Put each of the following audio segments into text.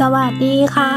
สวัสดีค่ะ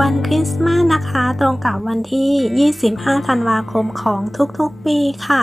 วันคริสต์มาสนะคะ ตรงกับวันที่ 25 ธันวาคมของทุกๆปีค่ะ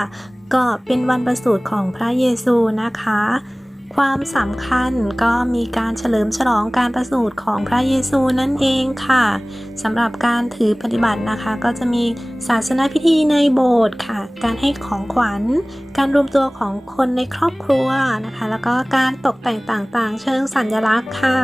ก็เป็นวันประสูติของพระเยซูนะคะ ความสำคัญก็มีการเฉลิมฉลองการประสูติของพระเยซูนั่นเองค่ะสำหรับการถือปฏิบัตินะคะ ก็จะมีศาสนพิธีในโบสถ์ค่ะ การให้ของขวัญ การรวมตัวของคนในครอบครัวนะคะ แล้วก็การตกแต่งต่างๆ เชิงสัญลักษณ์ค่ะ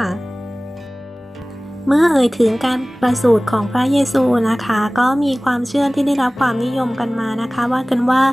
เมื่อเอ่ยถึงการประสูติของพระเยซูนะคะ ก็มีความเชื่อที่ได้รับความนิยมกันมานะคะ ว่ากันว่า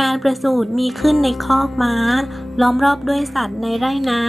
การประสูติมีขึ้นในคอกม้า ล้อมรอบด้วยสัตว์ในไร่นา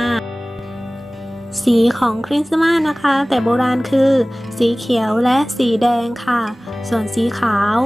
สีของคริสต์มาสนะคะ แต่โบราณคือ สีเขียวและสีแดงค่ะ ส่วนสีขาว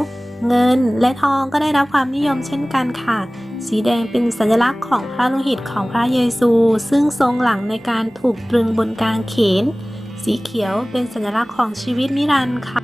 เงินและทองก็ได้รับความนิยมเช่นกันค่ะ สีแดงเป็นสัญลักษณ์ของพระโลหิตของพระเยซู ซึ่งทรงหลังในการถูกตรึงบนกางเขน สีเขียวเป็นสัญลักษณ์ของชีวิตนิรันดร์ค่ะ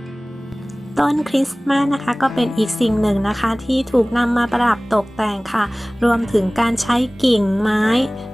ต้นคริสต์มาสนะคะก็เป็นอีกสิ่งหนึ่งนะคะ ที่ถูกนำมาประดับตกแต่งค่ะ รวมถึงการใช้กิ่งไม้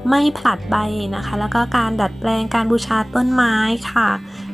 ไม่ผลัดใบนะคะ แล้วก็การดัดแปลงการบูชาต้นไม้ค่ะ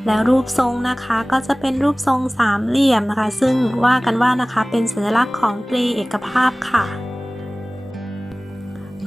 แล้วรูปทรงนะคะก็จะเป็นรูปทรงสามเหลี่ยมนะคะ ซึ่งว่ากันว่านะคะเป็นสัญลักษณ์ของตรีเอกภาพค่ะ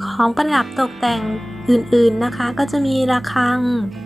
ของประดับตกแต่ง อื่นๆนะคะ ก็จะมีระฆัง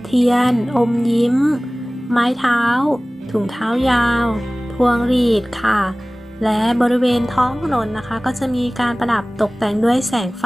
เทียน อมยิ้ม ไม้เท้า ถุงเท้ายาว พวงรีดค่ะ และบริเวณท้องถนนนะคะ ก็จะมีการประดับตกแต่งด้วยแสงไฟ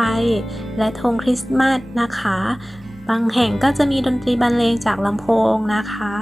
และธงคริสต์มาสนะคะ บางแห่งก็จะมีดนตรีบรรเลงจากลำโพงนะคะ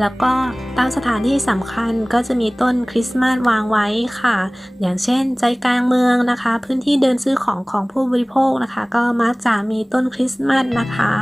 แล้วก็ตามสถานที่สำคัญก็จะมีต้นคริสต์มาสวางไว้ค่ะ อย่างเช่น ใจกลางเมืองนะคะ พื้นที่เดินซื้อของของผู้บริโภคนะคะ ก็มักจะมีต้นคริสต์มาสนะคะ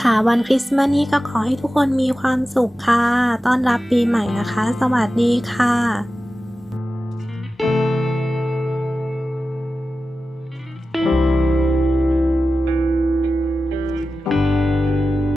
ค่ะวันคริสต์มาสนี้ก็ขอให้ทุกคนมีความสุขค่ะ ต้อนรับปีใหม่นะคะ สวัสดีค่ะ